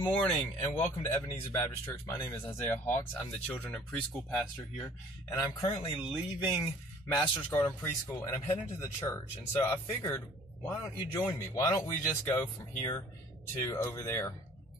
Morning and welcome to Ebenezer Baptist Church. My name is Isaiah Hawks. I'm the children and preschool pastor here, and I'm currently leaving Master's Garden Preschool and I'm heading to the church. And so I figured, why don't you join me? Why don't we just go from here to over there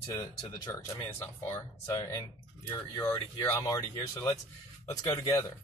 to, to the church? I mean, it's not far. So, and you're you're already here. I'm already here. So let's let's go together.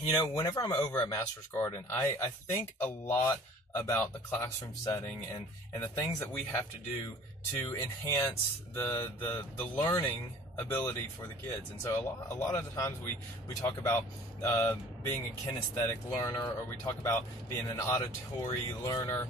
You know, whenever I'm over at Master's Garden, I I think a lot about the classroom setting and, and the things that we have to do to enhance the, the, the learning ability for the kids. And so a lot, a lot of the times we, we talk about uh, being a kinesthetic learner or we talk about being an auditory learner.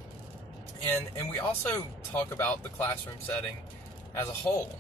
And, and we also talk about the classroom setting as a whole.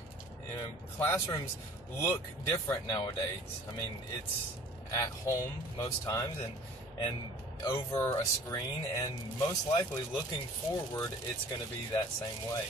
You know, classrooms look different nowadays. I mean, it's at home most times and, and over a screen, and most likely looking forward, it's going to be that same way.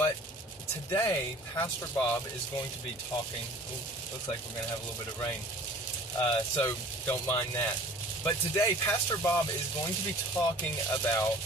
But today, Pastor Bob is going to be talking. Ooh, looks like we're going to have a little bit of rain, uh, so don't mind that. But today, Pastor Bob is going to be talking about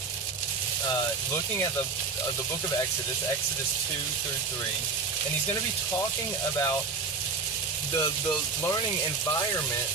uh, looking at the uh, the book of Exodus, Exodus two through three, and he's going to be talking about the the learning environment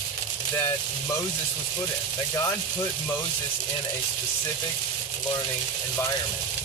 that Moses was put in. That God put Moses in a specific learning environment.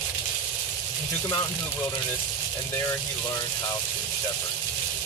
He took him out into the wilderness, and there he learned how to shepherd.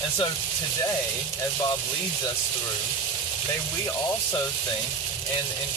And so today, as Bob leads us through, may we also think and, and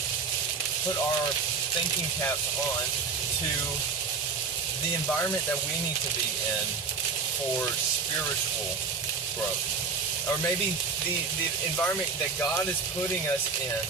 put our thinking caps on to the environment that we need to be in for spiritual growth or maybe the, the environment that God is putting us in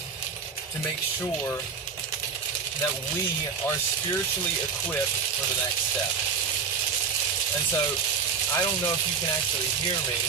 to make sure that we are spiritually equipped for the next step. And so I don't know if you can actually hear me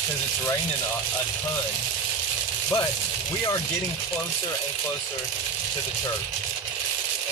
because it's raining a, a ton, but we are getting closer and closer to the church.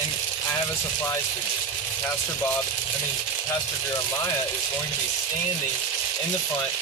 And I have a surprise for you. Pastor Bob, I mean, Pastor Jeremiah is going to be standing in the front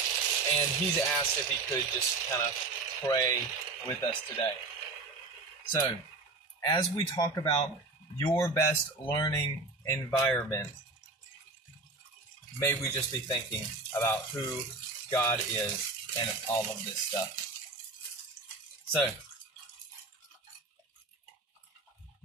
and he's asked if he could just kind of pray with us today. So, as we talk about your best learning environment, may we just be thinking about who God is and all of this stuff. So,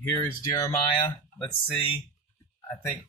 here is Jeremiah. Let's see. I think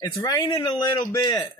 it's raining a little bit.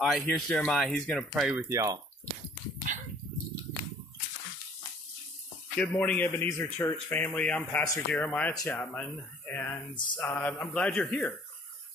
All right, here's Jeremiah. He's going to pray with y'all. Good morning, Ebenezer Church family. I'm Pastor Jeremiah Chapman, and uh, I'm glad you're here.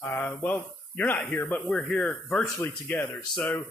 Uh, well, you're not here, but we're here virtually together. So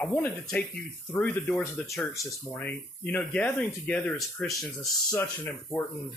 I wanted to take you through the doors of the church this morning. You know, gathering together as Christians is such an important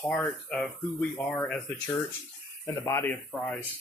part of who we are as the church and the body of Christ.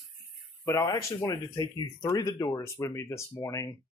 But I actually wanted to take you through the doors with me this morning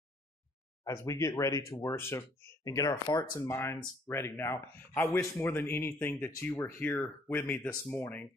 as we get ready to worship and get our hearts and minds ready. Now, I wish more than anything that you were here with me this morning,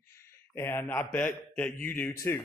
and I bet that you do too.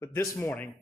But this morning,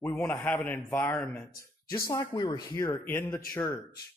we want to have an environment, just like we were here in the church,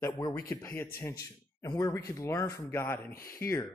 that where we could pay attention and where we could learn from God and hear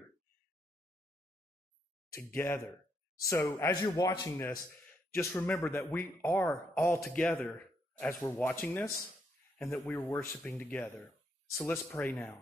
together. So as you're watching this, just remember that we are all together as we're watching this and that we are worshiping together. So let's pray now.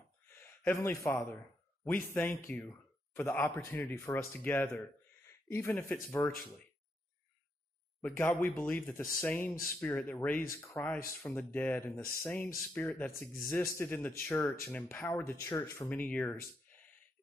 Heavenly Father, we thank you for the opportunity for us to gather, even if it's virtually. But God, we believe that the same spirit that raised Christ from the dead and the same spirit that's existed in the church and empowered the church for many years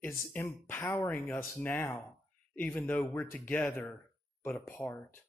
is empowering us now, even though we're together but apart.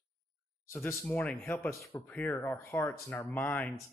So this morning, help us to prepare our hearts and our minds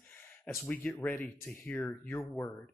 as we get ready to hear your word,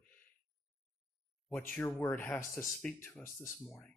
what your word has to speak to us this morning.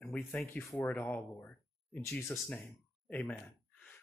And we thank you for it all, Lord. In Jesus' name, amen.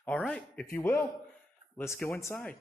All right, if you will, let's go inside.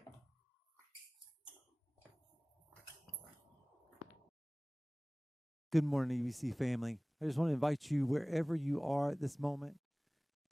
Good morning, EBC family. I just want to invite you, wherever you are at this moment,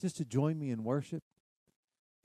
just to join me in worship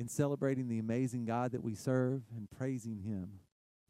in celebrating the amazing God that we serve and praising Him,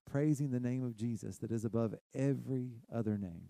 praising the name of Jesus that is above every other name.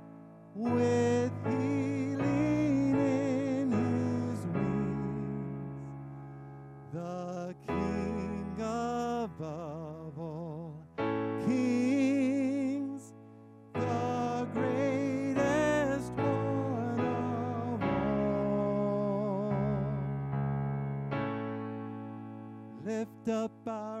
Up our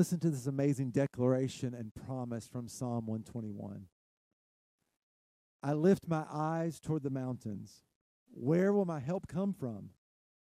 Listen to this amazing declaration and promise from Psalm 121. I lift my eyes toward the mountains. Where will my help come from?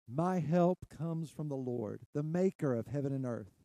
My help comes from the Lord, the maker of heaven and earth.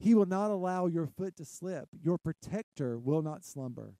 He will not allow your foot to slip. Your protector will not slumber.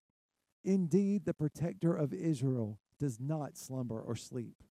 Indeed, the protector of Israel does not slumber or sleep.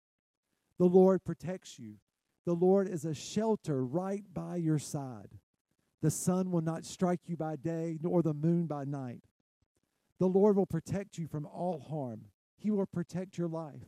The Lord protects you. The Lord is a shelter right by your side. The sun will not strike you by day, nor the moon by night. The Lord will protect you from all harm. He will protect your life.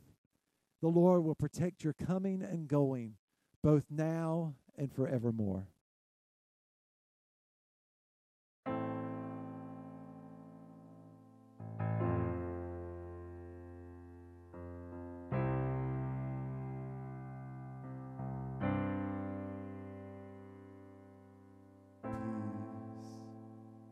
The Lord will protect your coming and going, both now and forevermore.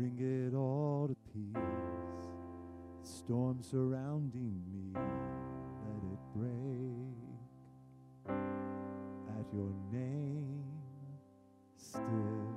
Bring it all to peace. Storm surrounding me, let it break. At your name, still,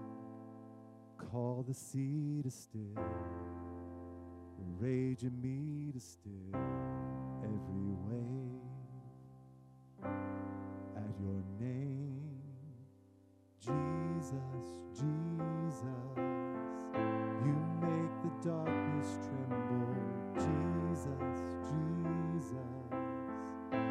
call the sea to still, the rage in me to still every wave. At your name, Jesus, Jesus.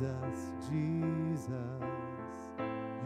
Jesus, Jesus.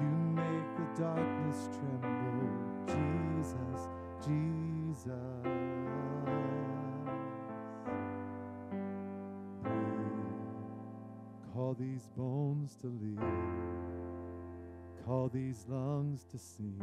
You make the darkness tremble, Jesus, Jesus. Call these bones to live call these lungs to sing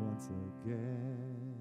once again.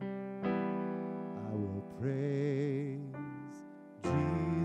I will praise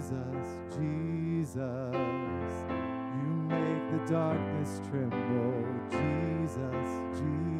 Jesus, Jesus. You make the darkness tremble, Jesus, Jesus.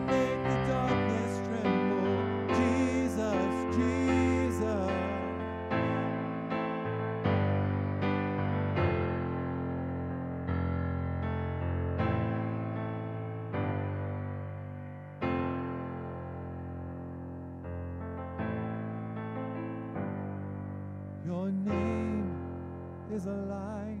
Is a light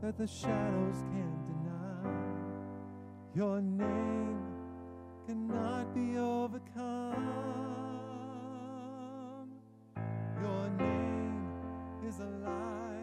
that the shadows can't deny. Your name cannot be overcome. Your name is alive, forever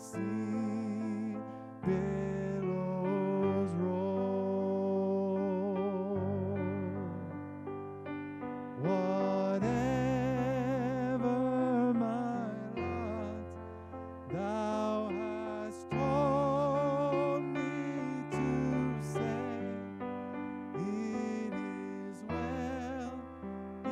Thanks.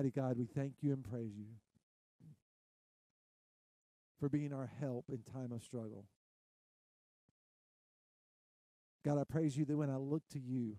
Almighty God, we thank you and praise you for being our help in time of struggle. God, I praise you that when I look to you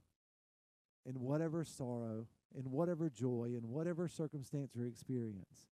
in whatever sorrow, in whatever joy, in whatever circumstance or experience,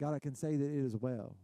God, I can say that it is well.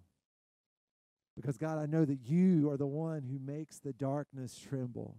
Because, God, I know that you are the one who makes the darkness tremble.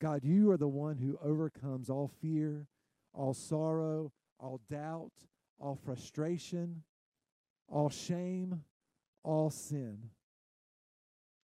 God, you are the one who overcomes all fear, all sorrow, all doubt, all frustration, all shame, all sin.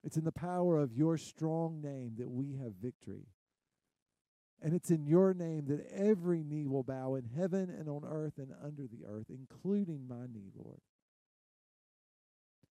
It's in the power of your strong name that we have victory. And it's in your name that every knee will bow in heaven and on earth and under the earth, including my knee, Lord.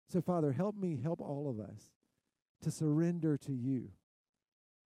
So, Father, help me, help all of us to surrender to you.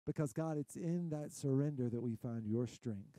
Because, God, it's in that surrender that we find your strength,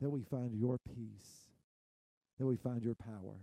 that we find your peace, that we find your power.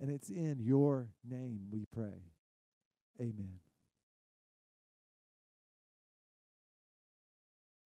And it's in your name we pray. Amen.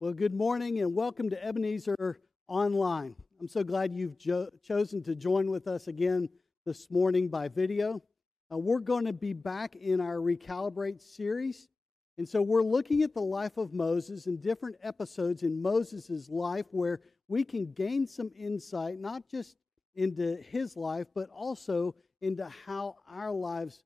Well, good morning and welcome to Ebenezer Online. I'm so glad you've jo- chosen to join with us again this morning by video. Uh, we're going to be back in our Recalibrate series. And so we're looking at the life of Moses and different episodes in Moses' life where we can gain some insight, not just into his life, but also into how our lives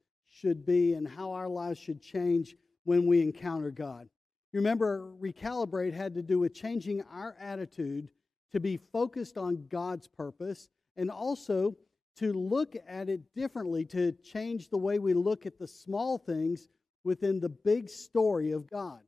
should be and how our lives should change when we encounter God. Remember, recalibrate had to do with changing our attitude to be focused on God's purpose and also to look at it differently, to change the way we look at the small things within the big story of God.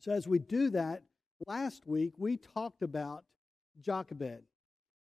So, as we do that, last week we talked about Jochebed.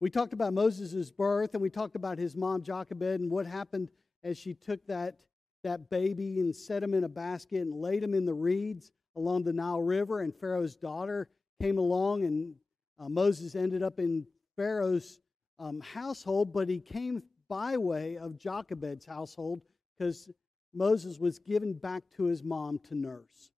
We talked about Moses' birth and we talked about his mom, Jochebed, and what happened as she took that, that baby and set him in a basket and laid him in the reeds along the Nile River. And Pharaoh's daughter came along, and uh, Moses ended up in Pharaoh's um, household, but he came by way of Jochebed's household because Moses was given back to his mom to nurse.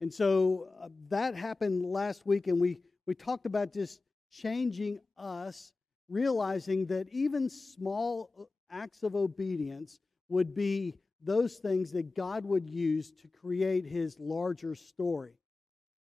And so uh, that happened last week, and we, we talked about just changing us, realizing that even small uh, acts of obedience would be those things that God would use to create his larger story.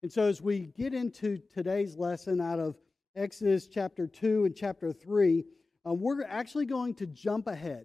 And so, as we get into today's lesson out of Exodus chapter 2 and chapter 3, uh, we're actually going to jump ahead.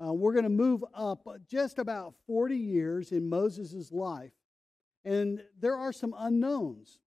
Uh, we're going to move up just about 40 years in Moses' life. And there are some unknowns.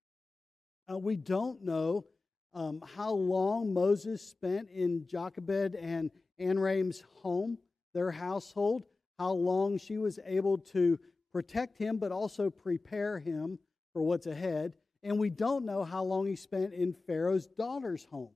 Uh, we don't know um, how long Moses spent in Jochebed and Amram's home, their household, how long she was able to protect him, but also prepare him for what's ahead. And we don't know how long he spent in Pharaoh's daughter's home,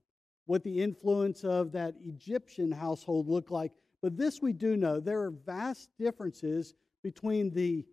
what the influence of that Egyptian household looked like. But this we do know there are vast differences between the,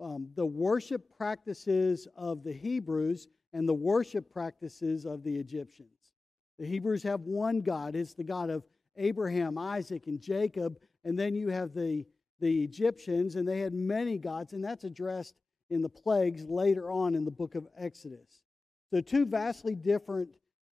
um, the worship practices of the Hebrews and the worship practices of the Egyptians. The Hebrews have one God, it's the God of Abraham, Isaac, and Jacob. And then you have the, the Egyptians, and they had many gods, and that's addressed in the plagues later on in the book of Exodus. So, two vastly different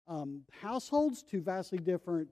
um, households, two vastly different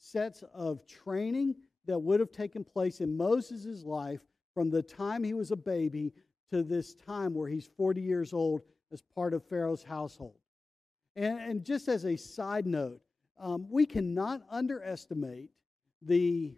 sets of training that would have taken place in Moses' life from the time he was a baby to this time where he's 40 years old as part of Pharaoh's household. And, and just as a side note, um, we cannot underestimate the,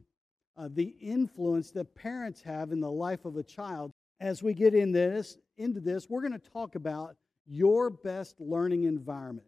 uh, the influence that parents have in the life of a child. As we get in this, into this, we're going to talk about your best learning environment.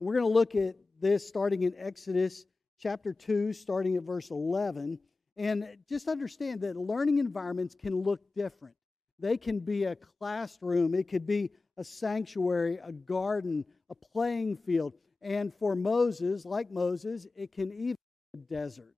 We're going to look at this starting in Exodus chapter 2, starting at verse 11. And just understand that learning environments can look different. They can be a classroom, it could be a sanctuary, a garden, a playing field. And for Moses, like Moses, it can even be a desert.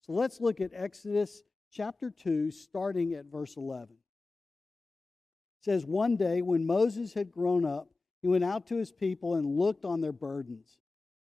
So let's look at Exodus chapter 2, starting at verse 11. It says, One day when Moses had grown up, he went out to his people and looked on their burdens.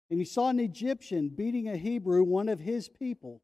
And he saw an Egyptian beating a Hebrew, one of his people.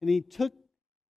And he took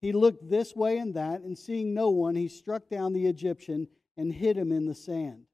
he looked this way and that, and seeing no one, he struck down the Egyptian and hid him in the sand.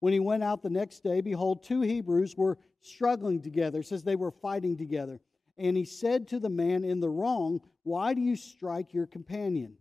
When he went out the next day, behold, two Hebrews were struggling together. It says they were fighting together. And he said to the man in the wrong, Why do you strike your companion?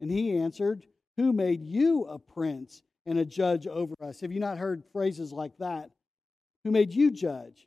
And he answered, Who made you a prince and a judge over us? Have you not heard phrases like that? Who made you judge?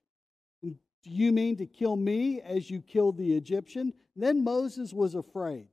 Do you mean to kill me as you killed the Egyptian? Then Moses was afraid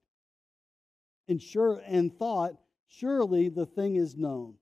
and sure and thought, Surely the thing is known.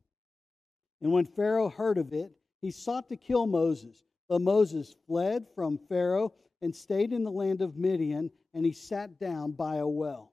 And when Pharaoh heard of it, he sought to kill Moses. But Moses fled from Pharaoh and stayed in the land of Midian, and he sat down by a well.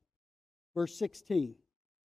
Verse 16.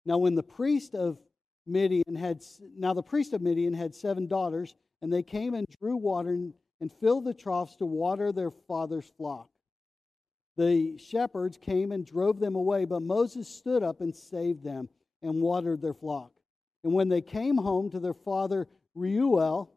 Now when the priest of Midian had now the priest of Midian had seven daughters, and they came and drew water and filled the troughs to water their father's flock. The shepherds came and drove them away, but Moses stood up and saved them and watered their flock. And when they came home to their father Reuel,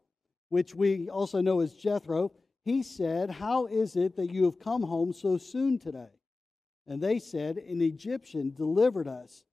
which we also know as Jethro, he said, How is it that you have come home so soon today? And they said, An Egyptian delivered us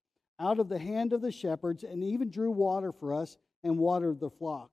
out of the hand of the shepherds and even drew water for us and watered the flock.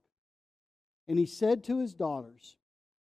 And he said to his daughters,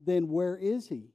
Then where is he?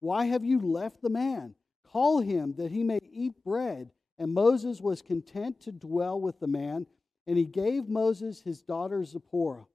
Why have you left the man? Call him that he may eat bread. And Moses was content to dwell with the man and he gave Moses his daughter Zipporah.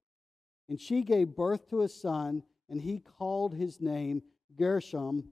And she gave birth to a son, and he called his name Gershom,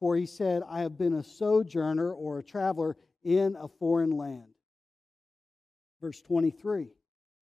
for he said, I have been a sojourner or a traveler in a foreign land. Verse 23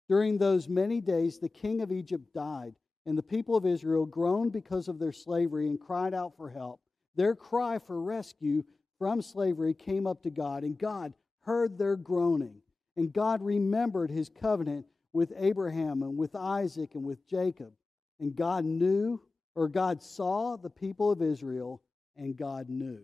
During those many days, the king of Egypt died, and the people of Israel groaned because of their slavery and cried out for help. Their cry for rescue from slavery came up to God, and God heard their groaning. And God remembered his covenant with Abraham and with Isaac and with Jacob. And God knew, or God saw the people of Israel, and God knew.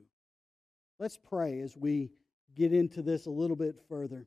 Let's pray as we get into this a little bit further.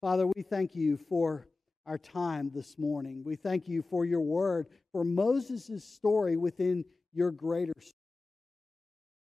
Father, we thank you for our time this morning. We thank you for your word, for Moses' story within your greater story.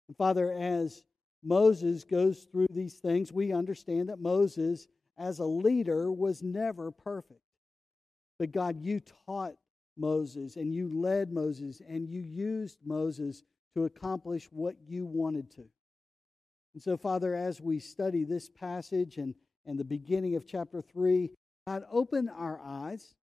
And Father, as Moses goes through these things, we understand that Moses as a leader was never perfect. But God, you taught Moses and you led Moses and you used Moses to accomplish what you wanted to. And so, Father, as we study this passage and, and the beginning of chapter 3, God, open our eyes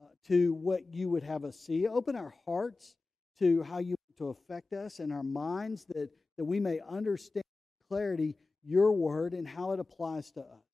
uh, to what you would have us see. Open our hearts to how you want to affect us and our minds that, that we may understand clarity your word and how it applies to us.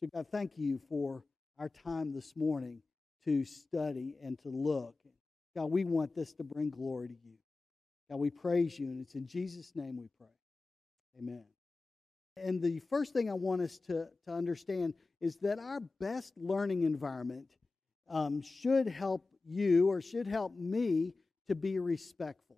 So, God, thank you for our time this morning to study and to look. God, we want this to bring glory to you. God, we praise you, and it's in Jesus' name we pray. Amen. And the first thing I want us to, to understand is that our best learning environment um, should help you or should help me to be respectful.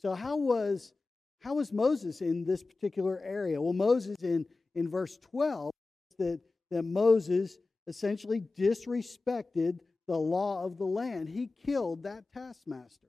So, how was, how was Moses in this particular area? Well, Moses in, in verse 12 that, that Moses essentially disrespected the law of the land. He killed that taskmaster.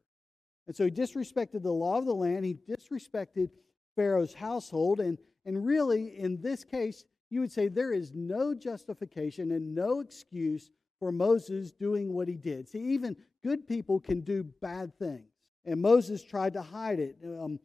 And so he disrespected the law of the land. He disrespected Pharaoh's household. And, and really, in this case, you would say there is no justification and no excuse for Moses doing what he did. See, even good people can do bad things. And Moses tried to hide it. Um,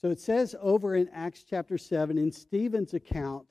so it says over in Acts chapter 7, in Stephen's account,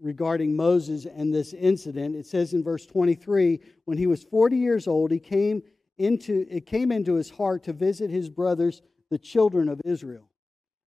regarding Moses and this incident. It says in verse 23 when he was 40 years old, he came into, it came into his heart to visit his brothers, the children of Israel.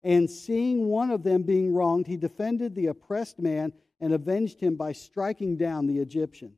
And seeing one of them being wronged, he defended the oppressed man and avenged him by striking down the Egyptian.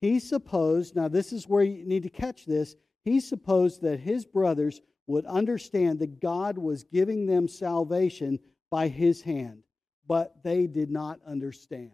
He supposed, now this is where you need to catch this, he supposed that his brothers would understand that God was giving them salvation by his hand but they did not understand.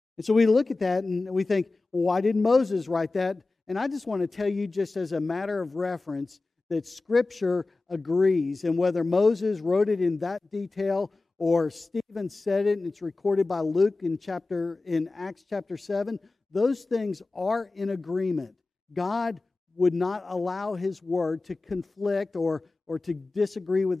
And so we look at that and we think, well, why did Moses write that? And I just want to tell you, just as a matter of reference, that Scripture agrees. And whether Moses wrote it in that detail or Stephen said it and it's recorded by Luke in chapter in Acts chapter 7, those things are in agreement. God would not allow his word to conflict or, or to disagree with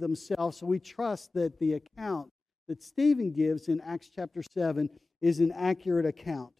himself. So we trust that the account that Stephen gives in Acts chapter 7 is an accurate account.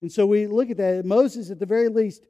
And so we look at that. Moses, at the very least,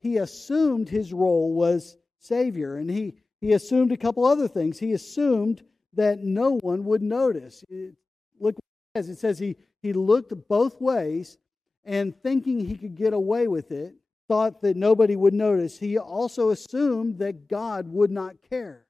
he assumed his role was Savior. And he, he assumed a couple other things. He assumed that no one would notice. It, look it says. It says he, he looked both ways and thinking he could get away with it, thought that nobody would notice. He also assumed that God would not care,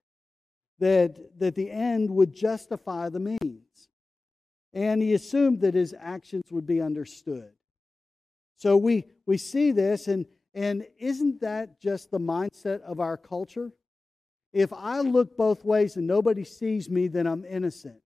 that, that the end would justify the means. And he assumed that his actions would be understood. So we, we see this, and, and isn't that just the mindset of our culture? If I look both ways and nobody sees me, then I'm innocent.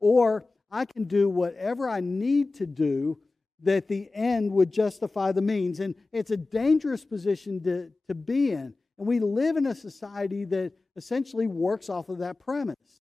Or I can do whatever I need to do that the end would justify the means. And it's a dangerous position to, to be in. And we live in a society that essentially works off of that premise.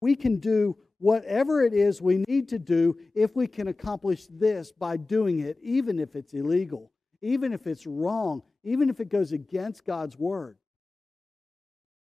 We can do whatever it is we need to do if we can accomplish this by doing it, even if it's illegal, even if it's wrong, even if it goes against God's word.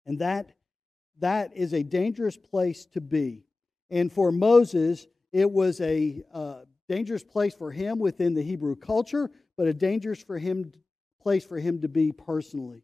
And that, that is a dangerous place to be. And for Moses, it was a uh, dangerous place for him within the Hebrew culture, but a dangerous for him place for him to be personally.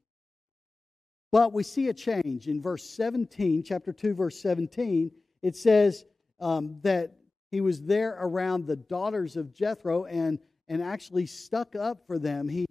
But we see a change in verse 17, chapter 2, verse 17. It says um, that he was there around the daughters of Jethro and, and actually stuck up for them. He,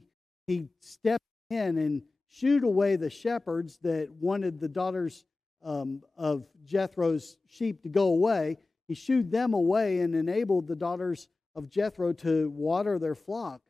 he stepped in and shooed away the shepherds that wanted the daughters um, of Jethro's sheep to go away he shooed them away and enabled the daughters of Jethro to water their flock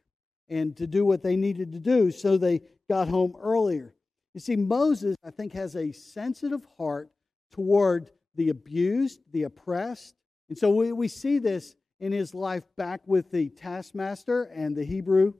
and to do what they needed to do so they got home earlier. You see, Moses, I think, has a sensitive heart toward the abused, the oppressed. And so we, we see this in his life back with the taskmaster and the Hebrew.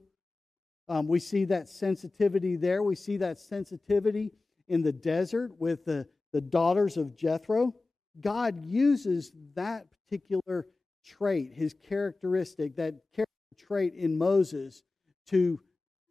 Um, we see that sensitivity there. We see that sensitivity in the desert with the, the daughters of Jethro. God uses that particular trait, his characteristic, that character trait in Moses to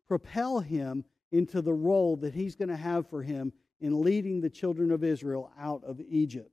propel him into the role that he's going to have for him in leading the children of Israel out of Egypt.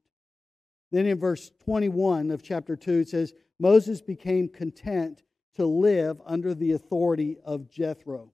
Then in verse 21 of chapter 2, it says, Moses became content to live under the authority of Jethro.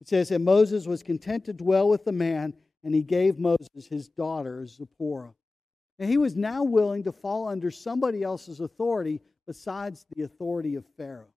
It says, And Moses was content to dwell with the man, and he gave Moses his daughter Zipporah. And he was now willing to fall under somebody else's authority besides the authority of Pharaoh.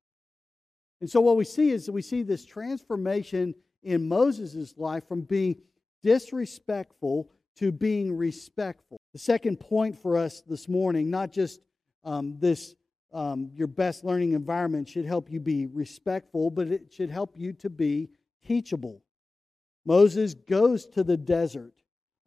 And so what we see is we see this transformation in Moses' life from being disrespectful to being respectful. The second point for us this morning, not just um, this, um, your best learning environment should help you be respectful, but it should help you to be teachable. Moses goes to the desert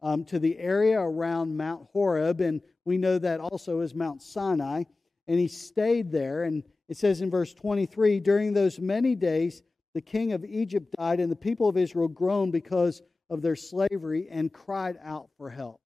um, to the area around Mount Horeb, and we know that also as Mount Sinai. And he stayed there. And it says in verse 23 During those many days, the king of Egypt died, and the people of Israel groaned because of their slavery and cried out for help.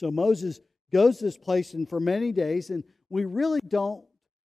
So Moses goes to this place, and for many days, and we really don't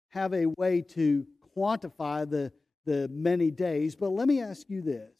have a way to quantify the, the many days, but let me ask you this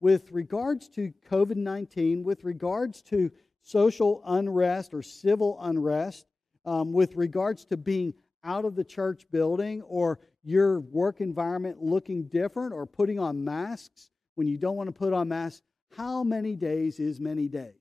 with regards to COVID 19, with regards to social unrest or civil unrest, um, with regards to being out of the church building or your work environment looking different or putting on masks when you don't want to put on masks, how many days is many days?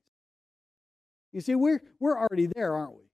You see, we're, we're already there, aren't we?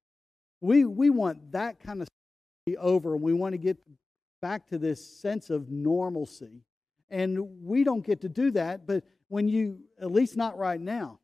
We, we want that kind of be over and we want to get back to this sense of normalcy and we don't get to do that, but when you, at least not right now.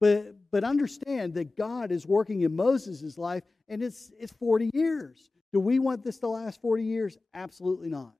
But, but understand that God is working in Moses' life, and it's, it's 40 years. Do we want this to last 40 years? Absolutely not.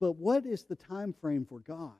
But what is the time frame for God?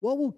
What will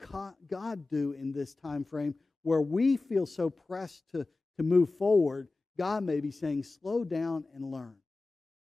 God do in this time frame where we feel so pressed to, to move forward? God may be saying, slow down and learn.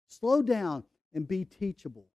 Slow down and be teachable.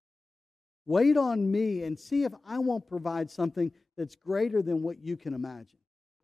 Wait on me and see if I won't provide something that's greater than what you can imagine.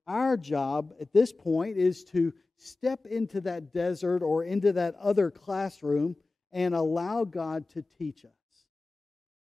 Our job at this point is to step into that desert or into that other classroom and allow God to teach us.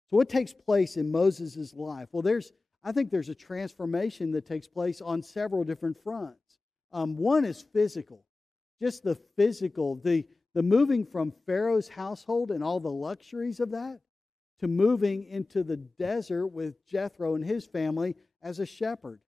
So, what takes place in Moses' life? Well, there's, I think there's a transformation that takes place on several different fronts. Um, one is physical, just the physical, the, the moving from Pharaoh's household and all the luxuries of that to moving into the desert with Jethro and his family as a shepherd.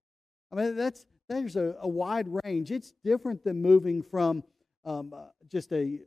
I mean, that's there's a, a wide range. It's different than moving from um, uh, just a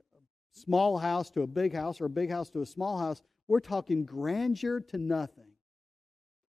small house to a big house or a big house to a small house. We're talking grandeur to nothing.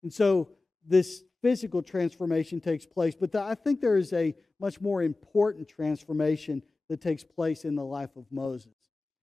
And so this physical transformation takes place, but the, I think there is a much more important transformation that takes place in the life of Moses.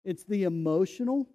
It's the emotional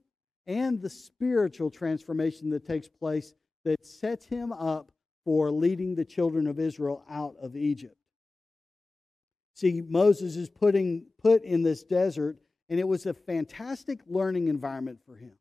and the spiritual transformation that takes place that sets him up for leading the children of Israel out of Egypt. See, Moses is putting, put in this desert, and it was a fantastic learning environment for him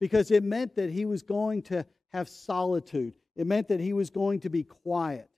because it meant that he was going to have solitude. It meant that he was going to be quiet.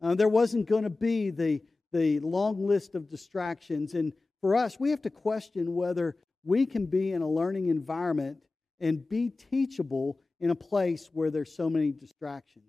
Uh, there wasn't going to be the, the long list of distractions. And for us, we have to question whether we can be in a learning environment and be teachable in a place where there's so many distractions.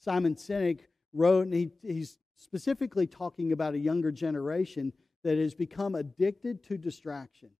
Simon Sinek wrote, and he, he's specifically talking about a younger generation that has become addicted to distraction.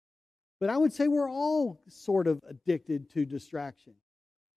But I would say we're all sort of addicted to distraction.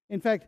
In fact,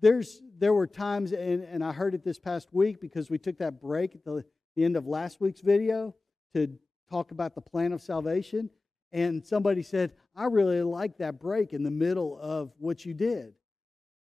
there's there were times, and, and I heard it this past week because we took that break at the, the end of last week's video to talk about the plan of salvation. And somebody said, I really like that break in the middle of what you did.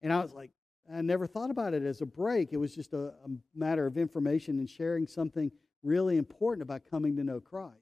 And I was like, I never thought about it as a break. It was just a, a matter of information and sharing something really important about coming to know Christ.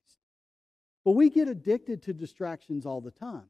But we get addicted to distractions all the time.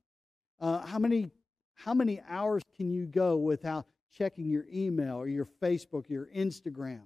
Uh, how many how many hours can you go without checking your email or your Facebook, or your Instagram?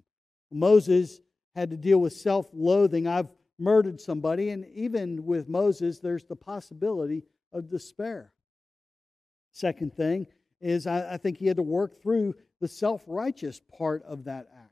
Moses had to deal with self-loathing. I've murdered somebody, and even with Moses, there's the possibility of despair. Second thing is I, I think he had to work through the self righteous part of that act.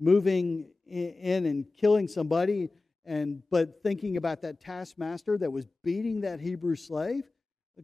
Moving in and killing somebody, and but thinking about that taskmaster that was beating that Hebrew slave,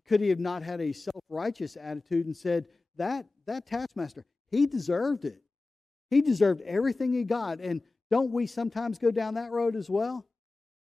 could he have not had a self righteous attitude and said, that, that taskmaster, he deserved it. He deserved everything he got. And don't we sometimes go down that road as well?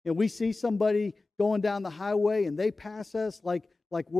And we see somebody going down the highway and they pass us like, like we're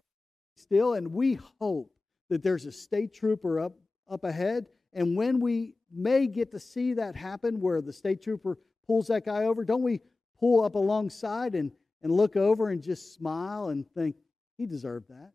still, and we hope that there's a state trooper up, up ahead. And when we may get to see that happen, where the state trooper pulls that guy over, don't we pull up alongside and, and look over and just smile and think, he deserved that?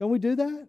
Don't we do that?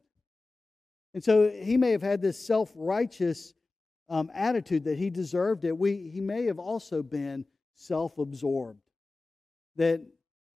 And so he may have had this self righteous um, attitude that he deserved it. We, he may have also been self absorbed, that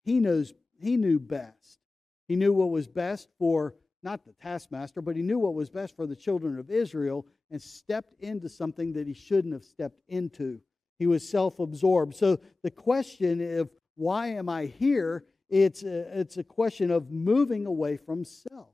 he, knows, he knew best. He knew what was best for not the taskmaster, but he knew what was best for the children of Israel and stepped into something that he shouldn't have stepped into. He was self absorbed. So the question of why am I here? It's a, it's a question of moving away from self.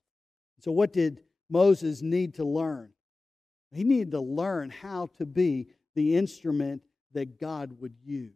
So, what did Moses need to learn? He needed to learn how to be the instrument that God would use.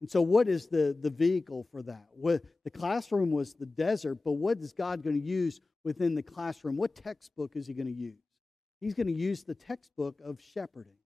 And so, what is the, the vehicle for that? What, the classroom was the desert, but what is God going to use within the classroom? What textbook is He going to use? He's going to use the textbook of shepherding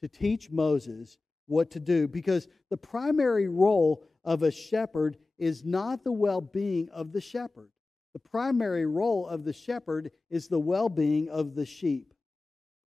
to teach Moses what to do because the primary role of a shepherd is not the well being of the shepherd. The primary role of the shepherd is the well being of the sheep.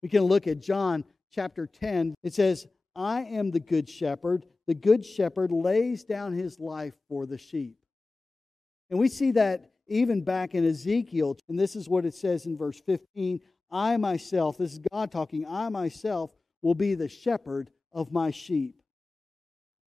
We can look at John chapter 10. It says, I am the good shepherd. The good shepherd lays down his life for the sheep. And we see that even back in Ezekiel. And this is what it says in verse 15 I myself, this is God talking, I myself will be the shepherd of my sheep.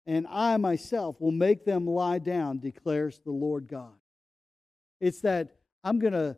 And I myself will make them lie down, declares the Lord God. It's that I'm going to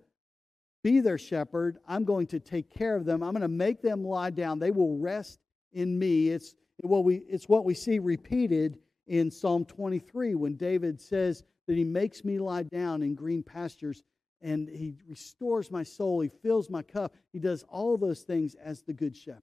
be their shepherd. I'm going to take care of them. I'm going to make them lie down. They will rest in me. It's what we, it's what we see repeated in Psalm 23 when David says that he makes me lie down in green pastures and he restores my soul. He fills my cup. He does all those things as the good shepherd.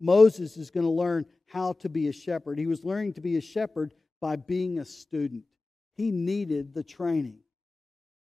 Moses is going to learn how to be a shepherd. He was learning to be a shepherd by being a student. He needed the training.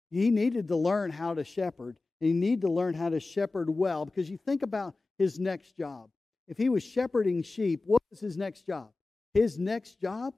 He needed to learn how to shepherd. And he needed to learn how to shepherd well because you think about his next job. If he was shepherding sheep, what was his next job? His next job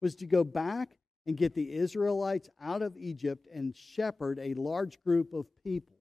was to go back and get the Israelites out of Egypt and shepherd a large group of people.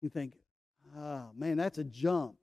You think, oh man, that's a jump.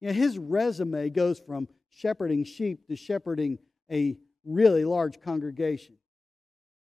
You know, his resume goes from shepherding sheep to shepherding a really large congregation.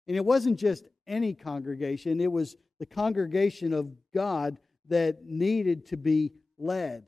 And it wasn't just any congregation, it was the congregation of God that needed to be led.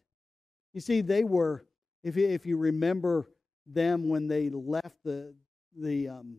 You see, they were, if you, if you remember them when they left the, the, um,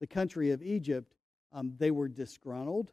the country of Egypt, um, they were disgruntled,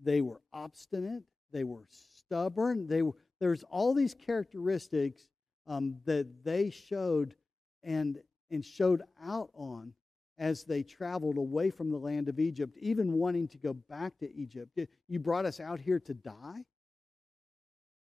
they were obstinate, they were stubborn. They were, there's all these characteristics um, that they showed and, and showed out on as they traveled away from the land of Egypt, even wanting to go back to Egypt. You brought us out here to die?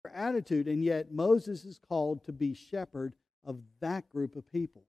Their Attitude, and yet Moses is called to be shepherd of that group of people.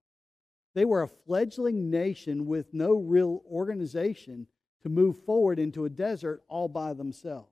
They were a fledgling nation with no real organization to move forward into a desert all by themselves.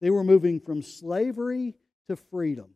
They were moving from slavery to freedom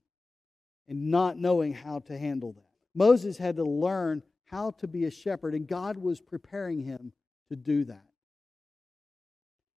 and not knowing how to handle that. Moses had to learn how to be a shepherd, and God was preparing him to do that.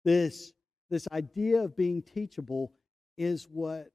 This, this idea of being teachable is what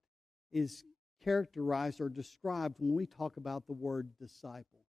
is characterized or described when we talk about the word disciple.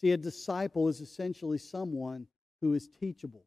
See, a disciple is essentially someone who is teachable.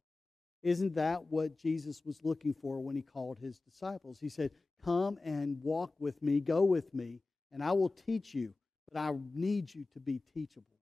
Isn't that what Jesus was looking for when he called his disciples? He said, Come and walk with me, go with me, and I will teach you, but I need you to be teachable.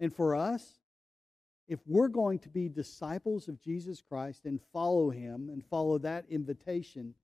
And for us, if we're going to be disciples of Jesus Christ and follow him and follow that invitation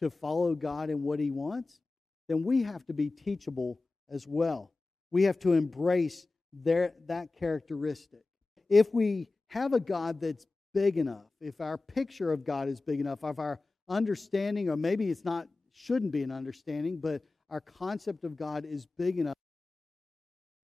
to follow God and what he wants, then we have to be teachable as well. We have to embrace their, that characteristic. If we have a God that's big enough, if our picture of God is big enough, if our understanding, or maybe it's not, shouldn't be an understanding, but our concept of God is big enough,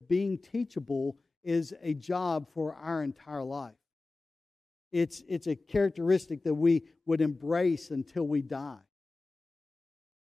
being teachable is a job for our entire life. It's, it's a characteristic that we would embrace until we die.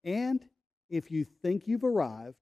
And if you think you've arrived,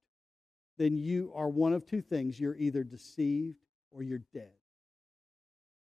then you are one of two things. You're either deceived or you're dead.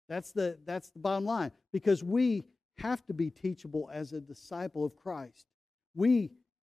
That's the, that's the bottom line. Because we have to be teachable as a disciple of Christ. We,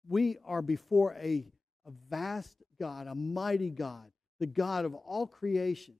we are before a, a vast God, a mighty God, the God of all creation.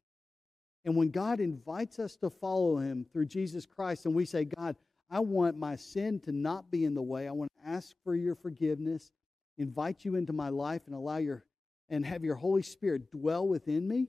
And when God invites us to follow him through Jesus Christ, and we say, God, I want my sin to not be in the way. I want to ask for your forgiveness, invite you into my life, and allow your and have your Holy Spirit dwell within me.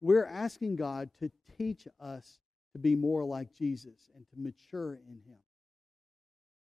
We're asking God to teach us to be more like Jesus and to mature in Him.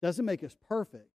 Doesn't make us perfect,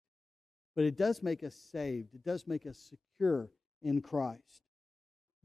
but it does make us saved. It does make us secure in Christ.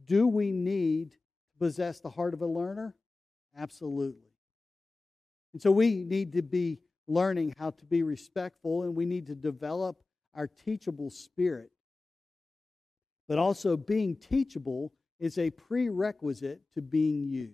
Do we need possess the heart of a learner? Absolutely. And so we need to be learning how to be respectful and we need to develop our teachable spirit. But also, being teachable is a prerequisite to being used,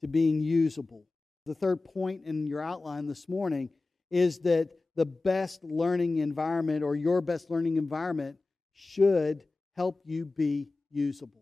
to being usable. The third point in your outline this morning is that the best learning environment or your best learning environment should help you be usable.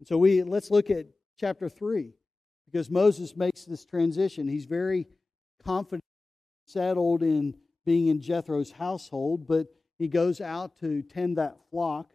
And so we let's look at chapter 3 because Moses makes this transition. He's very confident settled in being in Jethro's household, but he goes out to tend that flock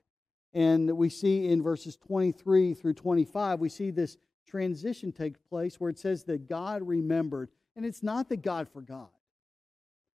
and we see in verses 23 through 25, we see this transition take place where it says that God remembered. And it's not that God forgot,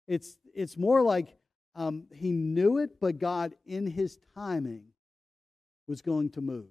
it's, it's more like um, he knew it, but God, in his timing, was going to move.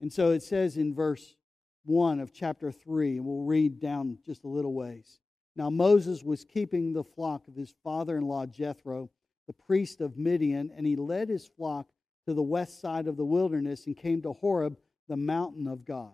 And so it says in verse 1 of chapter 3, and we'll read down just a little ways. Now Moses was keeping the flock of his father in law Jethro the priest of Midian, and he led his flock to the west side of the wilderness and came to Horeb, the mountain of God.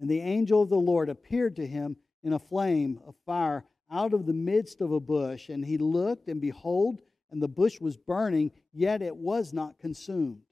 And the angel of the Lord appeared to him in a flame of fire out of the midst of a bush. And he looked, and behold, and the bush was burning, yet it was not consumed.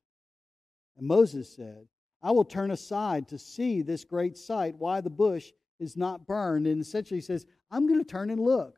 And Moses said, I will turn aside to see this great sight, why the bush is not burned. And essentially he says, I'm going to turn and look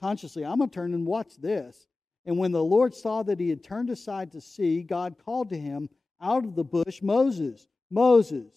consciously, I'm going to turn and watch this. And when the Lord saw that he had turned aside to see, God called to him out of the bush, Moses, Moses.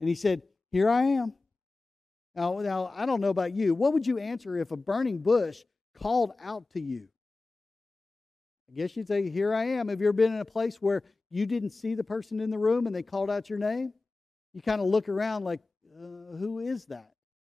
And he said, Here I am. Now, now, I don't know about you. What would you answer if a burning bush called out to you? I guess you'd say, Here I am. Have you ever been in a place where you didn't see the person in the room and they called out your name? You kind of look around like, uh, Who is that?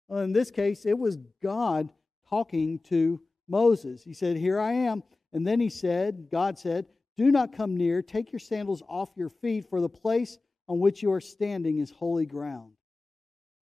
Well, in this case, it was God talking to Moses. He said, Here I am. And then he said, God said, Do not come near. Take your sandals off your feet, for the place on which you are standing is holy ground.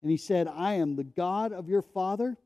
And he said, I am the God of your father,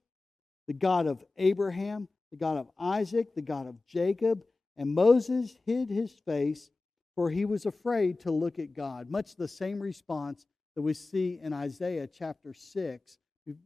the God of Abraham, the God of Isaac, the God of Jacob. And Moses hid his face, for he was afraid to look at God. Much the same response that we see in Isaiah chapter 6,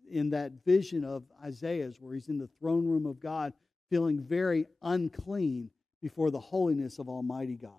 in that vision of Isaiah's, where he's in the throne room of God, feeling very unclean before the holiness of Almighty God.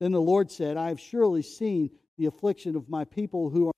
Then the Lord said, I have surely seen the affliction of my people who are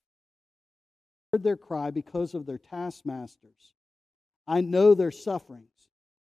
heard their cry because of their taskmasters. I know their sufferings,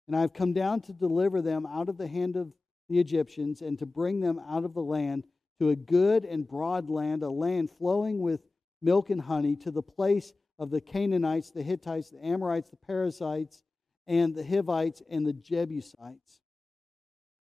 and I have come down to deliver them out of the hand of the Egyptians and to bring them out of the land to a good and broad land, a land flowing with milk and honey, to the place of the Canaanites, the Hittites, the Amorites, the Perizzites, and the Hivites and the Jebusites.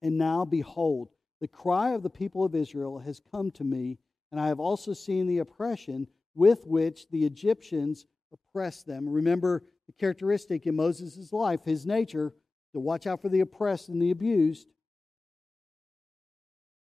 And now, behold, the cry of the people of Israel has come to me, and I have also seen the oppression with which the Egyptians oppressed them. Remember the characteristic in Moses' life, his nature, to watch out for the oppressed and the abused.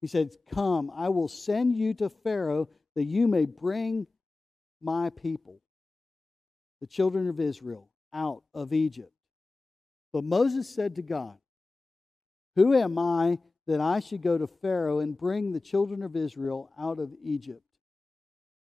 He said, Come, I will send you to Pharaoh that you may bring my people, the children of Israel, out of Egypt. But Moses said to God, Who am I that I should go to Pharaoh and bring the children of Israel out of Egypt?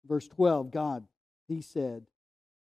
Verse 12 God, he said,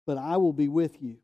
But I will be with you,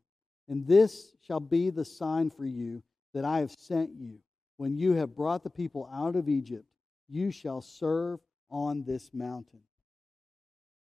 and this shall be the sign for you that I have sent you. When you have brought the people out of Egypt, you shall serve on this mountain.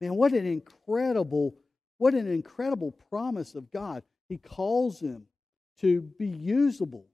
Man, what an incredible, what an incredible promise of God. He calls him to be usable,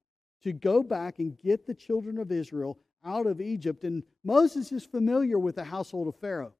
to go back and get the children of Israel out of Egypt. And Moses is familiar with the household of Pharaoh.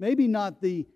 Maybe not the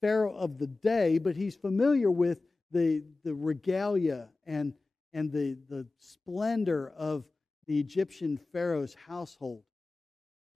Pharaoh of the day, but he's familiar with the, the regalia and, and the, the splendor of the Egyptian Pharaoh's household.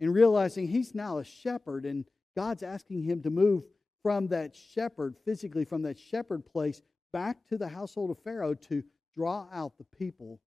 And realizing he's now a shepherd, and God's asking him to move from that shepherd, physically from that shepherd place, back to the household of Pharaoh to draw out the people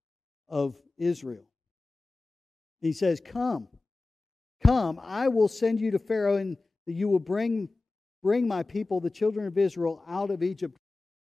of Israel. He says, Come, come, I will send you to Pharaoh, and you will bring, bring my people, the children of Israel, out of Egypt.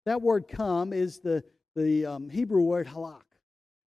That word come is the, the um, Hebrew word halak,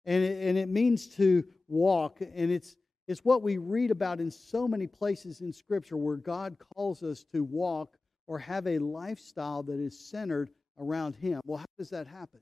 and it, and it means to walk, and it's, it's what we read about in so many places in Scripture where God calls us to walk or have a lifestyle that is centered around Him. Well, how does that happen?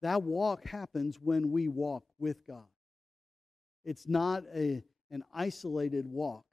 That walk happens when we walk with God. It's not a, an isolated walk.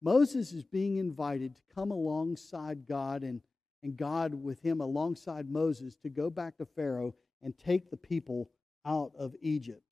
Moses is being invited to come alongside God and, and God with him alongside Moses to go back to Pharaoh and take the people out of Egypt.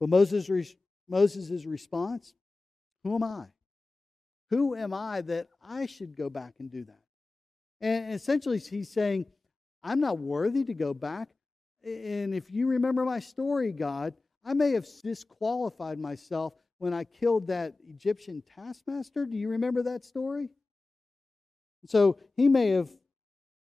But Moses' Moses' response Who am I? Who am I that I should go back and do that? And essentially, he's saying, I'm not worthy to go back. And if you remember my story, God, I may have disqualified myself when I killed that Egyptian taskmaster. Do you remember that story? So he may have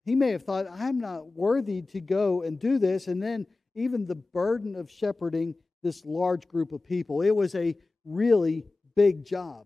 he may have thought, I'm not worthy to go and do this. And then even the burden of shepherding this large group of people. It was a really big job.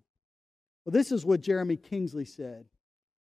Well, this is what Jeremy Kingsley said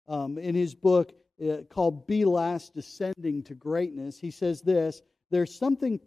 um, in his book uh, called Be Last Descending to Greatness, he says this There's something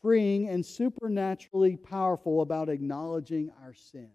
freeing and supernaturally powerful about acknowledging our sin.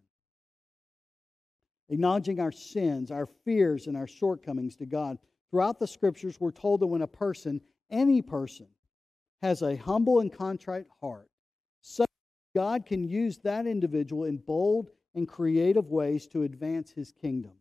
Acknowledging our sins, our fears, and our shortcomings to God. Throughout the scriptures, we're told that when a person, any person, has a humble and contrite heart, so God can use that individual in bold and creative ways to advance his kingdom.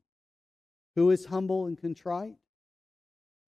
Who is humble and contrite?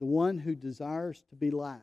The one who desires to be last.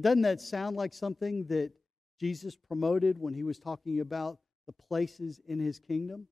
Doesn't that sound like something that Jesus promoted when he was talking about the places in his kingdom?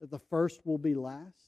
That the first will be last?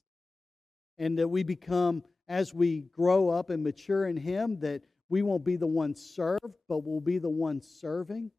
and that we become, as we grow up and mature in Him, that we won't be the one served, but we'll be the one serving.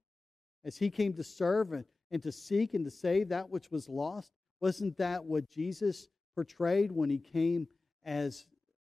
As He came to serve and, and to seek and to save that which was lost, wasn't that what Jesus portrayed when He came as,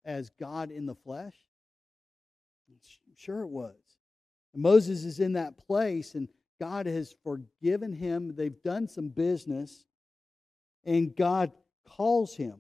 as God in the flesh? Sure, it was. Moses is in that place, and God has forgiven him. They've done some business, and God calls him.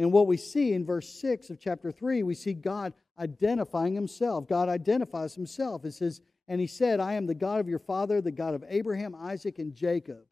And what we see in verse 6 of chapter 3, we see God identifying himself. God identifies himself. It says, And he said, I am the God of your father, the God of Abraham, Isaac, and Jacob.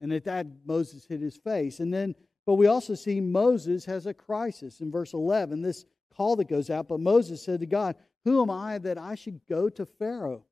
And at that, Moses hid his face. And then, but we also see Moses has a crisis in verse 11, this call that goes out. But Moses said to God, Who am I that I should go to Pharaoh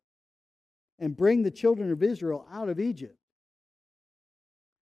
and bring the children of Israel out of Egypt?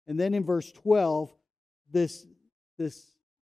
And then in verse 12, this, this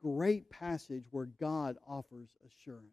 great passage where God offers assurance.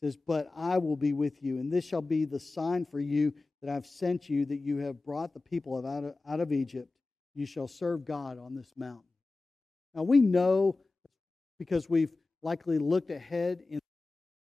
It says, But I will be with you, and this shall be the sign for you that I've sent you, that you have brought the people of out, of out of Egypt. You shall serve God on this mountain. Now we know, because we've likely looked ahead in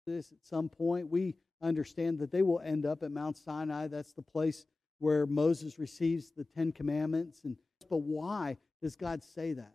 this at some point, we understand that they will end up at Mount Sinai. That's the place where Moses receives the Ten Commandments. And but why does God say that?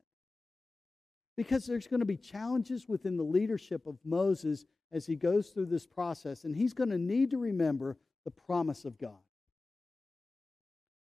Because there's going to be challenges within the leadership of Moses as he goes through this process, and he's going to need to remember the promise of God.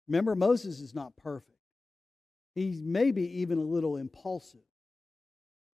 Remember, Moses is not perfect. He's maybe even a little impulsive.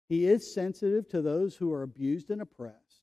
He is sensitive to those who are abused and oppressed.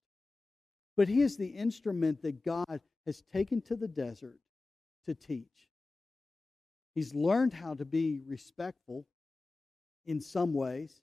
But he is the instrument that God has taken to the desert to teach. He's learned how to be respectful in some ways.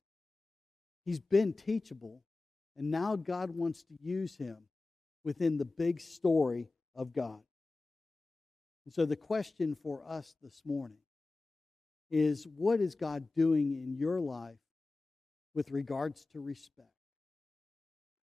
He's been teachable. And now God wants to use him within the big story of God. And so the question for us this morning is what is God doing in your life with regards to respect?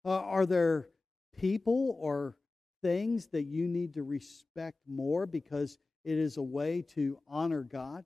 Uh, are there people or things that you need to respect more because it is a way to honor God?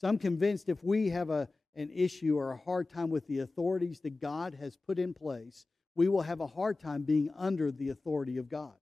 So I'm convinced if we have a, an issue or a hard time with the authorities that God has put in place, we will have a hard time being under the authority of God.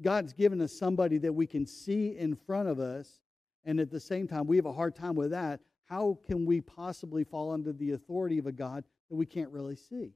God's given us somebody that we can see in front of us, and at the same time, we have a hard time with that. How can we possibly fall under the authority of a God that we can't really see?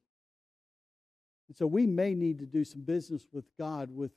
And so we may need to do some business with God with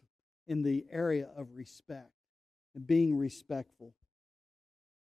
in the area of respect and being respectful.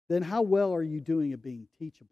Then how well are you doing at being teachable?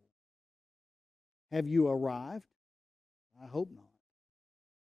Have you arrived? I hope not.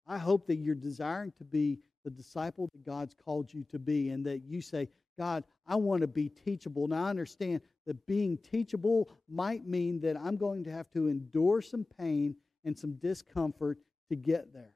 I hope that you're desiring to be the disciple that God's called you to be and that you say, God, I want to be teachable. Now, I understand that being teachable might mean that I'm going to have to endure some pain and some discomfort to get there.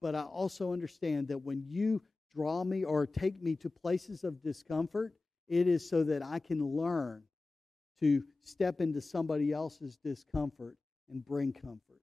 but I also understand that when you draw me or take me to places of discomfort, it is so that I can learn to step into somebody else's discomfort and bring comfort.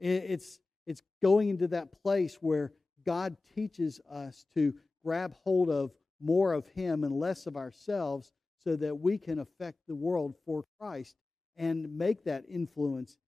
It's, it's going into that place where God teaches us to grab hold of more of Him and less of ourselves so that we can affect the world for Christ and make that influence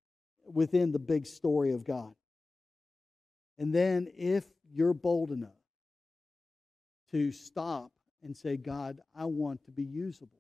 within the big story of God. And then, if you're bold enough to stop and say, God, I want to be usable.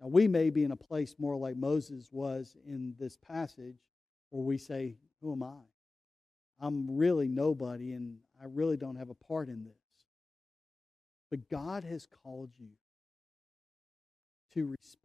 Now, we may be in a place more like Moses was in this passage where we say, Who am I? I'm really nobody and I really don't have a part in this. But God has called you to respect,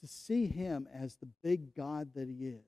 to see Him as the big God that He is,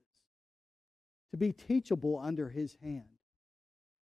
to be teachable under His hand,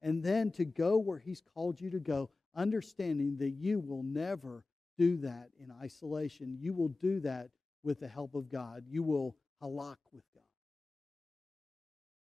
and then to go where He's called you to go, understanding that you will never do that in isolation. You will do that with the help of God. You will halak with God.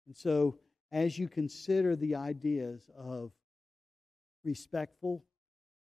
And so, as you consider the ideas of respectful,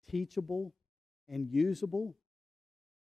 teachable, and usable,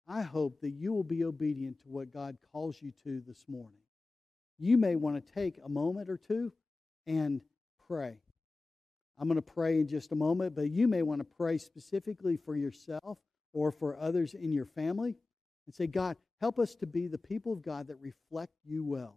I hope that you will be obedient to what God calls you to this morning. You may want to take a moment or two and pray. I'm going to pray in just a moment, but you may want to pray specifically for yourself or for others in your family. and say, God, help us to be the people of God that reflect you well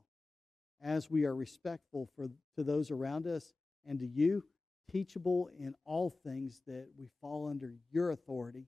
as we are respectful for, to those around us and to you, teachable in all things that we fall under your authority.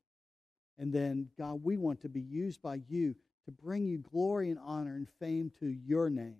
And then, God, we want to be used by you to bring you glory and honor and fame to your name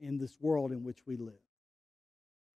in this world in which we live.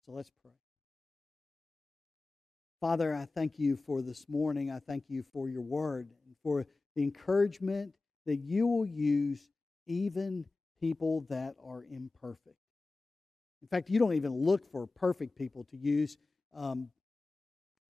So let's pray. Father, I thank you for this morning. I thank you for your word and for the encouragement that you will use even people that are imperfect. In fact, you don't even look for perfect people to use. Um,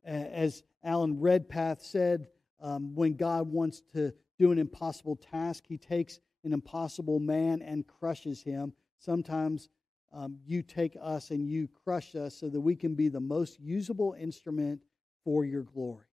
as Alan Redpath said, um, when God wants to do an impossible task, he takes an impossible man and crushes him. Sometimes um, you take us and you crush us so that we can be the most usable instrument for your glory.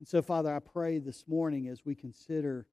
And so, Father, I pray this morning as we consider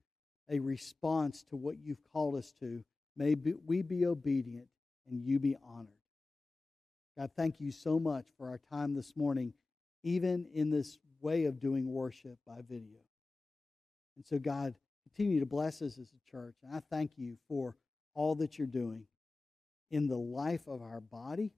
a response to what you've called us to, may we be obedient and you be honored. God, thank you so much for our time this morning, even in this way of doing worship by video. And so, God, continue to bless us as a church. And I thank you for all that you're doing in the life of our body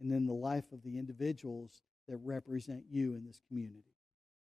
and in the life of the individuals that represent you in this community.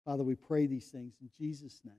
Father, we pray these things in Jesus' name.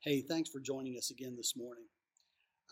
Hey, thanks for joining us again this morning.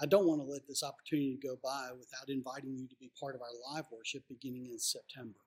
I don't want to let this opportunity go by without inviting you to be part of our live worship beginning in September.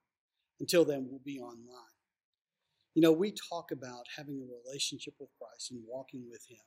Until then, we'll be online. You know, we talk about having a relationship with Christ and walking with Him.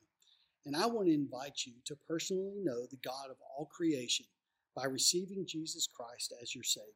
And I want to invite you to personally know the God of all creation by receiving Jesus Christ as your Savior.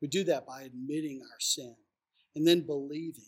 We do that by admitting our sin and then believing.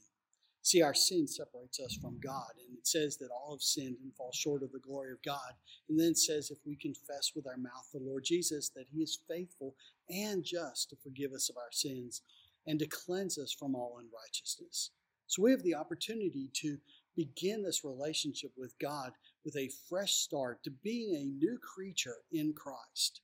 See, our sin separates us from God, and it says that all have sinned and fall short of the glory of God. And then it says, if we confess with our mouth the Lord Jesus, that He is faithful and just to forgive us of our sins and to cleanse us from all unrighteousness. So we have the opportunity to begin this relationship with God with a fresh start to being a new creature in Christ.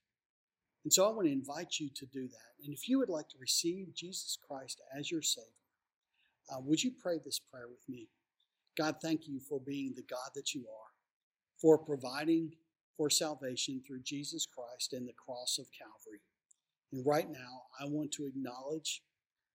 And so I want to invite you to do that. And if you would like to receive Jesus Christ as your Savior, uh, would you pray this prayer with me? God, thank you for being the God that you are, for providing for salvation through Jesus Christ and the cross of Calvary. And right now, I want to acknowledge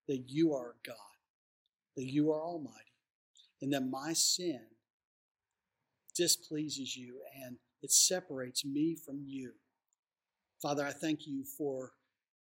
that you are God, that you are Almighty, and that my sin displeases you and it separates me from you. Father, I thank you for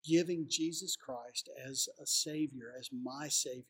giving Jesus Christ as a Savior, as my Savior.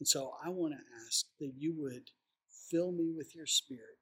And so I want to ask that you would fill me with your Spirit.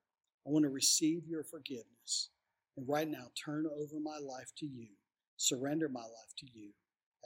I want to receive your forgiveness. And right now, turn over my life to you, surrender my life to you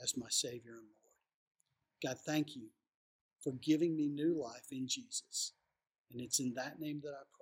as my Savior and Lord. God, thank you for giving me new life in Jesus. And it's in that name that I pray.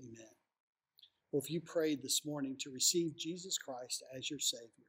Amen. Well, if you prayed this morning to receive Jesus Christ as your Savior,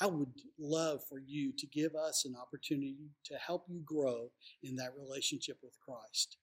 I would love for you to give us an opportunity to help you grow in that relationship with Christ.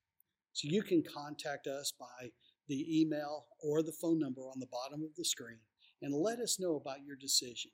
So you can contact us by the email or the phone number on the bottom of the screen and let us know about your decision.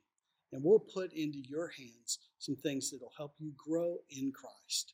And we'll put into your hands some things that will help you grow in Christ.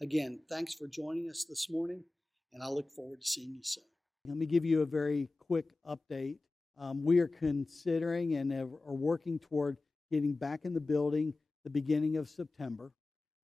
Again, thanks for joining us this morning, and I look forward to seeing you soon. Let me give you a very quick update. Um, we are considering and are working toward getting back in the building the beginning of September.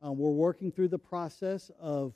Um, we're working through the process of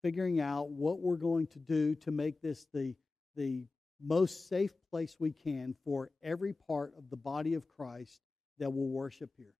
figuring out what we're going to do to make this the, the most safe place we can for every part of the body of Christ that will worship here.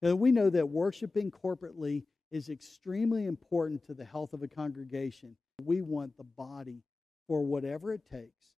Now, we know that worshiping corporately is extremely important to the health of a congregation. We want the body for whatever it takes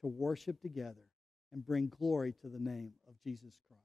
to worship together and bring glory to the name of Jesus Christ.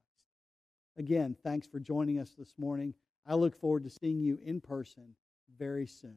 Again, thanks for joining us this morning. I look forward to seeing you in person very soon.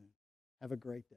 Have a great day.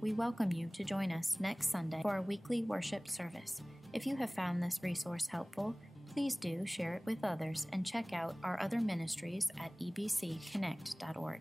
We welcome you to join us next Sunday for our weekly worship service. If you have found this resource helpful, please do share it with others and check out our other ministries at ebcconnect.org.